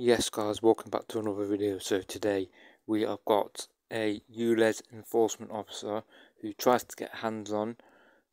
Yes guys, welcome back to another video. So today we have got a ULEZ enforcement officer who tries to get hands on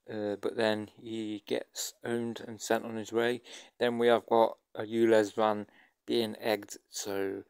uh, but then he gets owned and sent on his way. Then we have got a ULEZ van being egged. So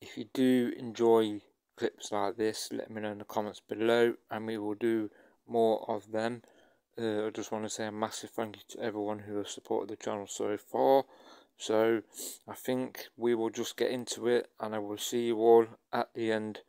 if you do enjoy clips like this, let me know in the comments below and we will do more of them. Uh, I just want to say a massive thank you to everyone who has supported the channel so far. So I think we will just get into it and I will see you all at the end.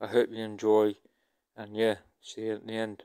I hope you enjoy and yeah, see you at the end.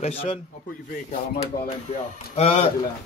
Listen, I'll put your vehicle on mobile ANPR. uh,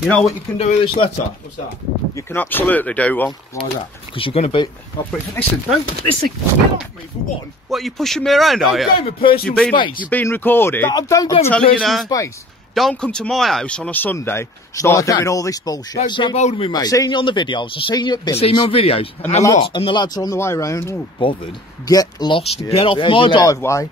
you know what you can do with this letter? What's that? You can absolutely do one. Why is that? Because you're going to be. Oh, I'll put it. Listen, don't listen. Get off me for one. What, you pushing me around, are Don't you? go in my personal you've been, space. You've been recorded. Don't, don't go I'm in telling you personal now, space. Don't come to my house on a Sunday, start I doing all this bullshit. Don't Seen- grab hold of me, mate. I've seen you on the videos, I've seen you at You Billy's. see me on videos. and, the lads, and the lads are on the way round. Oh, bothered. Get lost, get off there's my driveway,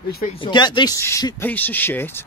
Which feet you get this shit piece of shit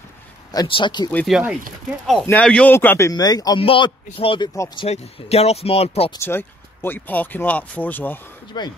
and take it with you. Mate, get off. Now you're grabbing me on my private property. Get off my property. What you parking lot for as well? What do you mean?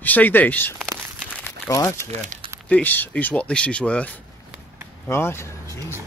You see this, right? Yeah. This is what this is worth, right? Jesus.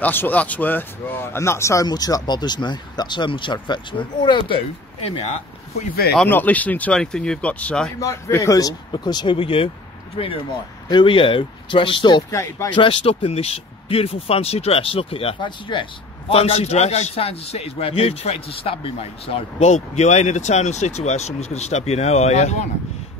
That's what that's worth, Right. and that's how much that bothers me. That's how much that affects me. All they'll do, hear me out, put your vehicle. I'm not listening to anything you've got to say because because who are you? What do you mean, who am I? Who are you? Dressed up, dressed up in this beautiful fancy dress. Look at you. Fancy dress. Fancy I go, I go dress. to towns and cities where people threaten to stab me, mate. So. Well, you ain't in a town and city where someone's going to stab you now, are you? I?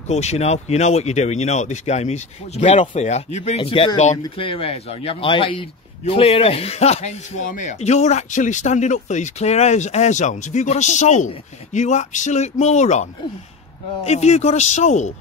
Of course you know. You know what you're doing. You know what this game is. Get mean? off here You've been and get gone. the clear air zone. You haven't I- paid your Clear air. hence why I'm here. You're actually standing up for these clear air, air zones. Have you got a soul? you absolute moron. Oh. Have you got a soul?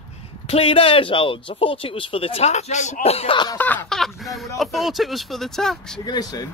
Clean air zones. I thought it was for the tax. Joe, I'll get that stuff, 'cause you know what I'll I thought it was for the tax. You can listen.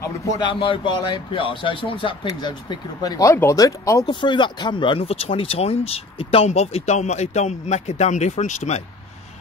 I'm going to put down mobile ANPR, so if someone's that pings, I'll just pick it up anyway. I'm bothered. I'll go through that camera another 20 times. It don't bother, it don't, it don't make a damn difference to me.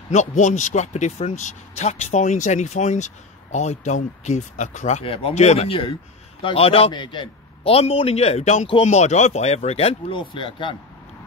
Not one scrap of difference. Tax fines, any fines. I don't give a crap. yeah, but I'm Do warning you. Don't I don't- me again. I'm warning you. Don't come on my driveway ever again. Well, lawfully I can.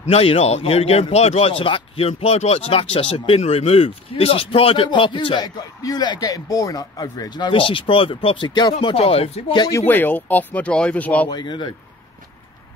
No, you're not. You've Your, your implied rights of ac- your implied rights of access have been removed. You this lot- is private you know property. You let, it, go- you let it getting boring over here. Do you know what? This what? is private property. Get off my drive. Get your wheel off my drive as Well, well. what are you going to do?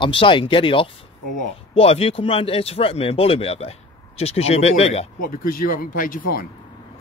I'm saying get it off. Or what? What have you come round here to threaten me and bully me, have you? Just because you're a bit bully. bigger. What, because you haven't paid your fine?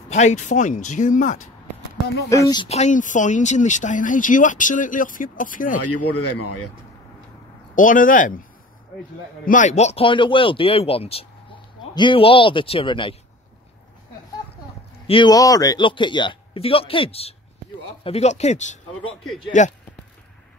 Paid fines? Are you mad? No, I'm not Mad. Who's paying fines in this day and age? Are you absolutely off your off your head? Are head? you one of them, are you? One of them, mate. What kind of world do you want? You are the tyranny. You are it. Look at you. Have you got kids? You are? Have you got kids? Have I got kids? Yeah. Yeah.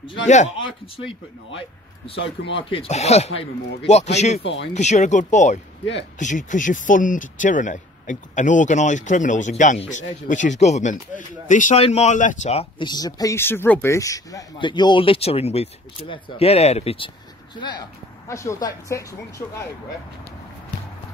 Do you know Yeah. what? I can sleep at night, and so can my kids, because I pay my mortgage, What? Because you, Because you're a good boy. Yeah. Because you because you fund tyranny and, and organised criminals and gangs, which is government. There's your letter. This ain't my letter. This is a piece of rubbish letter, that you're littering with. It's a letter. Get out of it. It's a letter. That's your date protection. Wouldn't chuck that everywhere.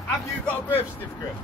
Have you got a birth certificate?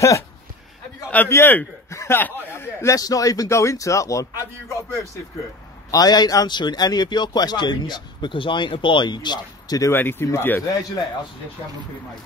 have you got a Have birth you? Oh, have, yeah. Let's not even go into that one. Have you got a birth certificate? I ain't answering any of your questions yeah. because I ain't obliged to do anything You with have. you. So there's your letter. I suggest you have a look at it, mate.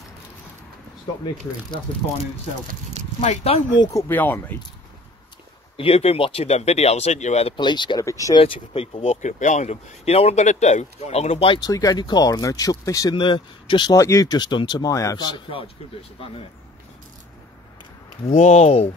Stop littering. That's a fine in itself. Mate, don't walk up behind me. You've been watching them videos, haven't you, where the police get a bit shirty with people walking up behind them. You know what I'm going to do? Go I'm going to wait till you get in your car. and I'm going to chuck this in there, just like you've just done to my house. Found a. You could do it. It's a van, isn't it? Whoa,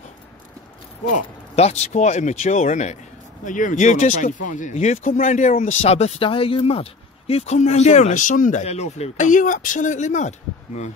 What? that's quite immature, isn't it? No, you're immature. You've just paying got, fines, isn't you? you've come round here on the Sabbath day. Are you mad? You've come round here on a Sunday. Yeah, lawfully Are you absolutely mad? No.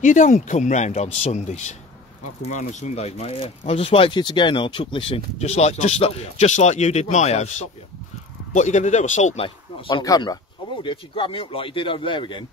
You don't come round on Sundays. I'll come round on Sundays, mate, yeah. I'll just wait for you to get in. I'll chuck this in, just You like just like you. just like you did my house. You. What are you going to do? Assault me Not on camera? you. I will do if you grab me up like you did over there again.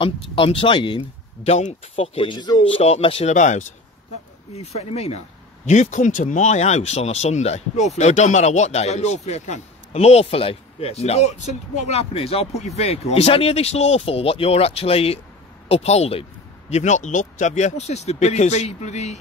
I'm I'm saying, don't fucking all- start messing about. Are you threatening me now? You've come to my house on a Sunday. Lawfully. It can. matter what day So it is. lawfully I can. Lawfully. Yeah, so, no. law, so what will happen is I'll put your vehicle on. Is my- any of this lawful? What you're actually upholding? You've not looked, have you? What's this? The Billy Because- B bloody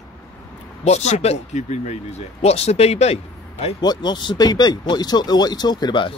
What's the B- scrapbook you've been reading, is it? What's the BB? Eh? What What's the BB? What you talk? What you talking about?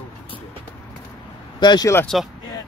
There's your letter. Yeah.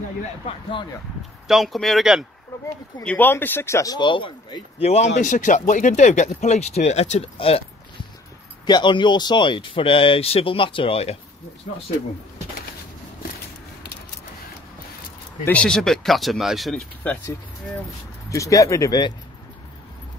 Now you let it back, can't you? Don't come here again. Well, I won't be coming You here won't again. be successful. Well, I won't be. You won't be successful. What you can do? Get the police to, uh, to uh, get on your side for a civil matter, are you? It's not civil. This is a bit cut and mouse and it's pathetic. Yeah, Just get rid of it.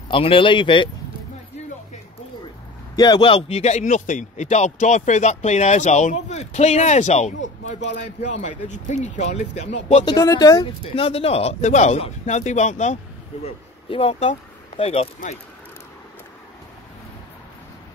I'm going to leave it. mate, you lot are getting boring. Yeah, well, you're getting nothing. It don't drive through that clean air I'm zone. not bothered. Clean Look, air zone. Look, mobile ANPR, mate. They'll just ping your car and lift it. I'm not. What they're going to do? No, they're not. They They won't. won't. No, they won't. No, They will. they won't. No. There you go. Mate.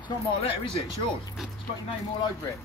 It's not my letter, is it? It's yours. It's got your name all over it.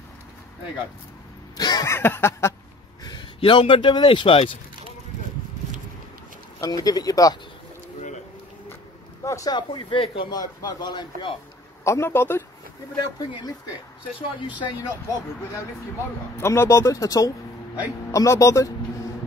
There you go. You know what I'm going to do with this, mate? I'm going to give it you back. Really? Like I say, I put your vehicle on my mobile ANPR. I'm not bothered. Yeah, but they'll ping it and lift it. So that's why you saying you're not bothered, but they'll lift your motor. I'm not bothered at all. Hey? I'm not bothered.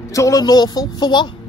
It's all unlawful. For what? You're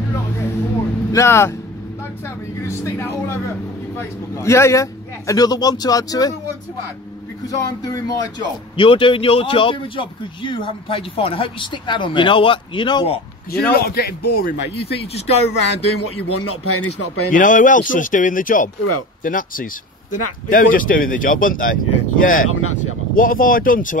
not getting boring. Nah. Don't tell me you're going to stick that all over your Facebook, guys. Yeah, yeah. Yes. Another one to add to You're it. the one to add because I'm doing my job. You're doing your job? I'm job. doing my job because you haven't paid your fine. I hope you stick that on there. You know what? You know What? Because You know. are getting boring, mate. You think you just go around doing what you want, not paying this, not paying You that. know who else It's all- was doing the job? Who else? The Nazis. The nat- They were just doing the job, weren't they? Yeah. Yeah. I'm a Nazi, am I? What have I done to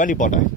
anybody?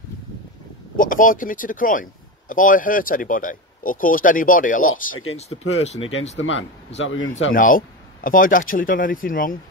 What have I committed a crime? Have I hurt anybody or caused anybody a loss? Against the person, against the man. Is that what you're going to tell me? No. Have I actually done anything wrong?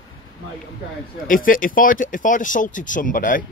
Mate, I'm going to If it, if I'd if I'd assaulted somebody,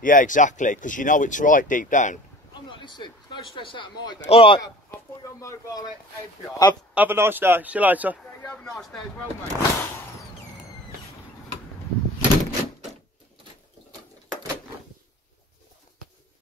yeah, exactly, because you know it's right deep down. I'm not listening. There's no stress out of my day. All right. I'll, I'll put you on mobile ANPR. Have have a nice day. See you later. Yeah, you have a nice day as well, mate.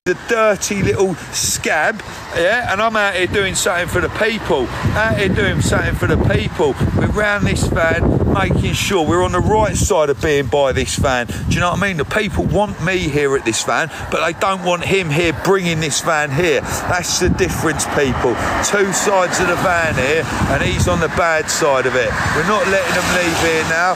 the dirty little scab, yeah, and I'm out here doing something for the people, out here doing something for the people. We're round this van, making sure we're on the right side of being by this van. Do you know what I mean? The people want me here at this van, but they don't want him here bringing this van here. That's the difference, people. Two sides of the van here, and he's on the bad side of it. We're not letting him leave here now.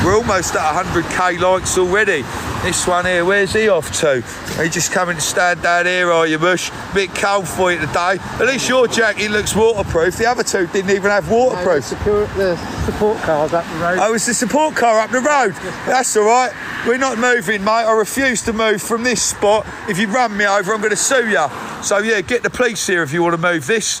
We're almost at 100k likes already. This one here, where's he off to? Are you just coming to stand down here, are you, Bush? Bit cold for you today. At least your jacket looks waterproof. The other two didn't even have waterproof. Support, the support cars up the road. Oh, it's the support car up the road. That's all right. We're not moving, mate. I refuse to move from this spot. If you run me over, I'm going to sue you. So, yeah, get the police here if you want to move this,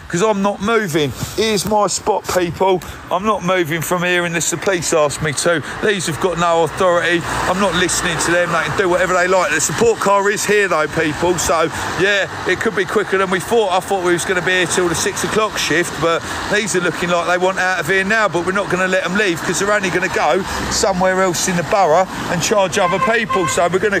because I'm not moving. Here's my spot, people. I'm not moving from here unless the police ask me to. These have got no authority. I'm not listening to them. They can do whatever they like. The support car is here, though, people. So, yeah, it could be quicker than we thought. I thought we was going to be here till the six o'clock shift, but these are looking like they want out of here now. But we're not going to let them leave because they're only going to go somewhere else in the borough and charge other people. So we're going to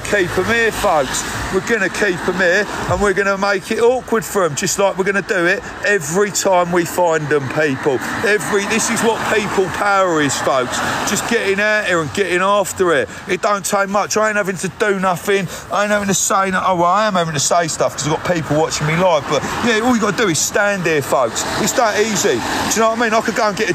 keep them here, folks. We're going to keep them here and we're going to make it awkward for them, just like we're going to do it every time we find them, people. Every this is what people power is, folks. Just getting out here and getting after it. It don't take much. I ain't having to do nothing. I ain't having to say no. Oh, well, I am having to say stuff because I've got people watching me live. But yeah, all you got to do is stand there, folks. It's that easy. Do you know what I mean? I could go and get a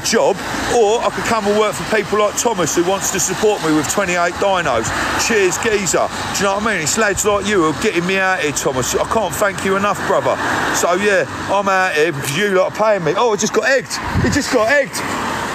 job, or I could come and work for people like Thomas who wants to support me with 28 dinos. Cheers, geezer. Do you know what I mean? It's lads like you who are getting me out here, Thomas. I can't thank you enough, brother. So yeah, I'm out here because you lot are paying me. Oh, I just got egged. It just got egged.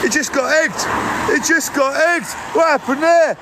It just got egged. It just got egged. What happened there?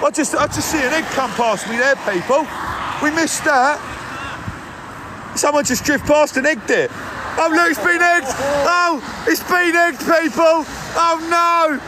I just, I just see an egg come past me there, people. We missed that. Someone just drift past and egged it. Oh look, it's been egged. Oh, it's been egged, people. Oh no.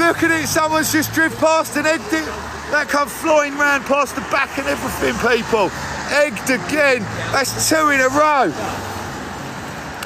Look at it, someone's just drift past and egged it. That come flying round past the back and everything, people. Egged again. That's two in a row.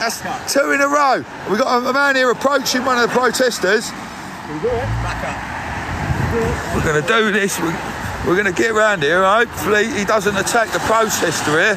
That's two in a row. We've got a, man here approaching one of the protesters. We're going to do this. We're, going to get round here. Hopefully, he doesn't attack the protester here.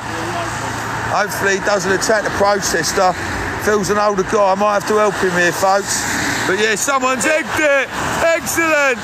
Hopefully, he doesn't attack the protester. Phil's an older guy. I might have to help him here, folks. But yeah, someone's egged it. Excellent.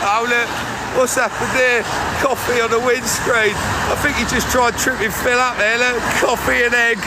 Oh, look. What's happened there? Coffee on the windscreen. I think he just tried tripping Phil up there. Look, coffee and egg.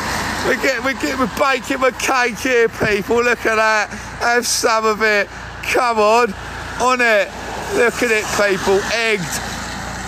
we get we get we're baking a cake here, people. Look at that. Have some of it. Come on, on it. Look at it, people. Egged,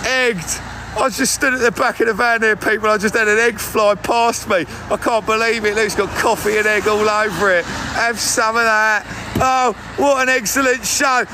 egged. I just stood at the back of the van there, people. I just had an egg fly past me. I can't believe it. It's got coffee and egg all over it. Have some of that. Oh, what an excellent show.